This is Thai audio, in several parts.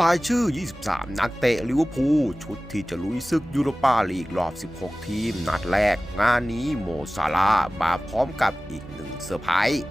รายชื่อ 23 นักเตะลิเวอร์พูลชุดที่จะลุยศึกยูโรปาลีกรอบ 16 ทีม นัดแรก งานนี้โมซาลามาพร้อมกับอีกหนึ่งเซอร์ไพรส์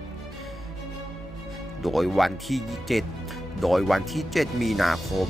โดยวันที่7โดยวันที่ 7 มีนาคม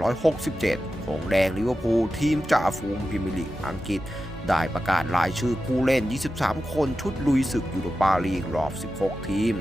2567ห งแดงลิเวอร์พูลทีมจ่าฝูงพรีเมียร์ลีกอังกฤษ ได้ประกาศรายชื่อผู้เล่น 23 คนชุดลุยศึกยูโรปาลีกรอบ 16 ทีม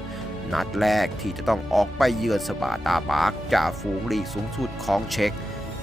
นัดแรกที่จะต้องออกไปเยือนสปาตาปาร์กจ่าฝูงลีกสูงสุดของเช็ก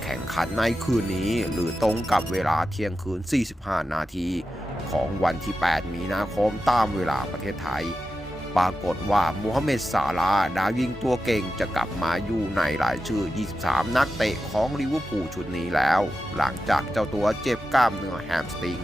แข่งขันในคืนนี้หรือตรงกับเวลาเที่ยงคืน 45 นาที ของวันที่ 8 มีนาคมตามเวลาประเทศไทย ปรากฏว่ามูฮัมเหม็ดซาลาดาวยิงตัวเก่งจะกลับมาอยู่ในรายชื่อ 23 นักเตะของลิเวอร์พูลชุดนี้แล้ว หลังจากเจ้าตัวเจ็บกล้ามเนื้อแฮมสตริง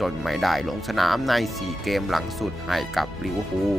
จนไม่ได้ลงสนามใน 4 เกมหลังสุดให้กับลิเวอร์พูล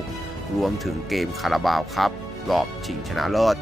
รวมถึงเกมคาราบาวครับ รอบชิงชนะเลิศ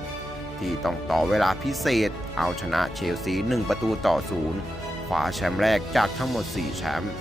ที่ต้องต่อเวลาพิเศษ เอาชนะเชลซี 1 ประตูต่อศูนย์คว้าแชมป์แรกจากทั้งหมด 4 แชมป์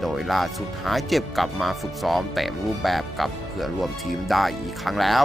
โดยล่าสุดหายเจ็บกลับมาฝึกซ้อมเต็มรูปแบบกับเพื่อนร่วมทีมได้อีกครั้งแล้ว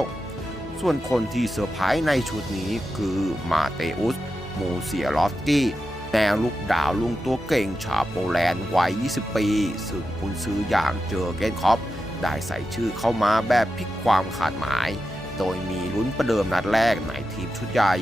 ส่วนคนที่เซอร์ไพรส์ในชุดนี้คือมาเตอุส มูเซียลอฟสกี้แนวลูกดาวลุงตัวเก่งชาวโปแลนด์วัย 20 ปี ซึ่งคุณซื้ออย่างเจอเกนคอปได้ใส่ชื่อเข้ามาแบบพลิกความขาดหมาย โดยมีลุ้นประเดิมนัดแรกในทีมชุดใหญ่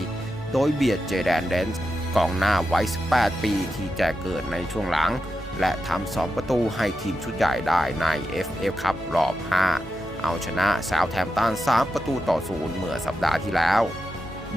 โดยเบียดเจแดนเดนส์กองหน้าวัย 18 ปีที่แจ้เกิดในช่วงหลัง และทำ2ประตูให้ทีมชุดใหญ่ได้ใน FA คัพรอบ 5 เอาชนะซาวแทมตัน 3 ประตูต่อศูนย์เมื่อสัปดาห์ที่แล้ว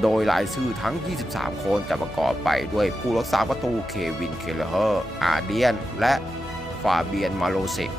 โดยรายชื่อทั้ง 23 คนจะประกอบไปด้วยผู้รักษาประตูเควิน เคเลเฮอร์ อาเดียน และฟาเบียน มาโลเซก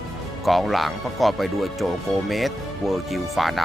กองหลังประกอบไปด้วยโจโกเมส เวอร์กิล ฟาได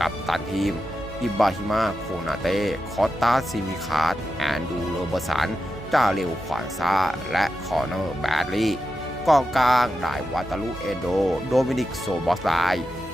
กับตันทีม อิบราฮิมา โคนาเต้ คอตตาซิมิคาร์ดแอนดู โรบอร์สัน จาเรลขวานซาและคอเนอร์แบดลีย์กองกลางได้วัตาลุเอโด โดมินิกโซบอสไล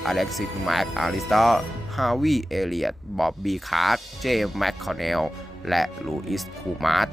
อเล็กซิสแม็กอาริสเตอร์ฮาวีเอเลียตบอบบีคาร์ดเจมแมคคอนเนล และลูอิสคูมาร์ต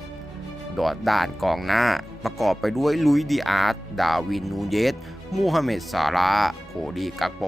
โดดด้านกองหน้า ประกอบไปด้วยลุยดิอาร์ตดาวินนูเยสมูฮัมเหม็ดซาลาโคดีกักโป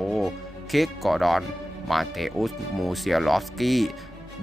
เคกกอร์ดอน มาเตอุสมูเซียลอฟสกี้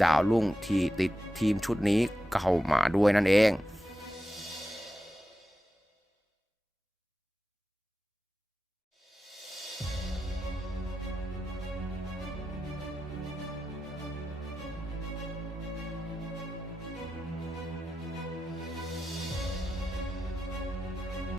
ดาวรุ่งที่ติดทีมชุดนี้ เข้ามาด้วยนั่นเอง